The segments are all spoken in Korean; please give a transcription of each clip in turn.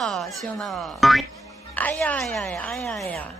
뭐야, 시연아. 아야야야, 아야야.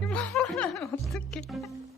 이거 하면 어떡해.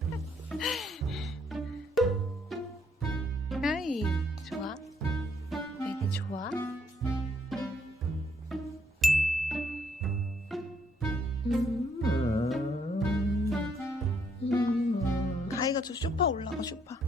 가희가 저 쇼파 올라가, 쇼파.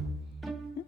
응?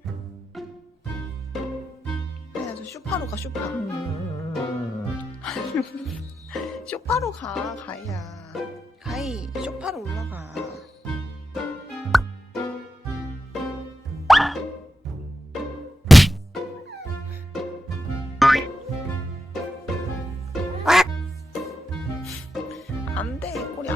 가희야, 저 쇼파로 가, 쇼파. 쇼파로 가, 가희야. 가희, 쇼파로 올라가.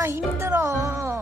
아 힘들어.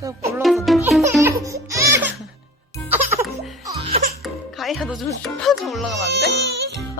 저 골라서. 가희야, 너 좀 쇼파 좀 올라가면 안 돼?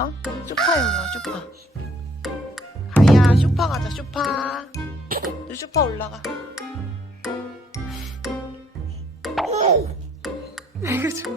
어? 쇼파에 올라, 쇼파. 가희야, 쇼파 가자, 쇼파. 너 쇼파 올라가. 이거 좋아.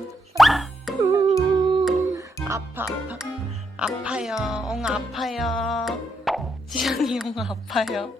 아파, 아파. 아파요. 엉아 아파요. 지연이 엉아 아파요.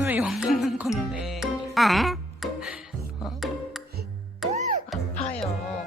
왜 여기 있는 건데? 어? 아파요.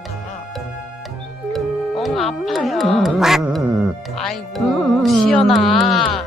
엉아 아파요. 아이고, 시연아.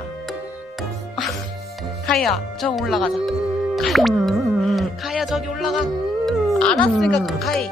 가희야, 저 올라가자. 가희야, 가희야 저기 올라가. 알았으니까 가희.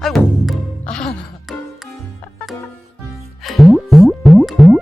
아이고. 아. 음,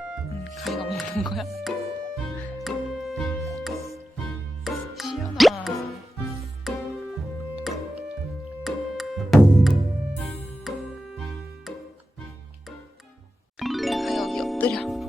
가희가 먹는 거야? 가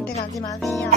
가희한테 가지 마세요.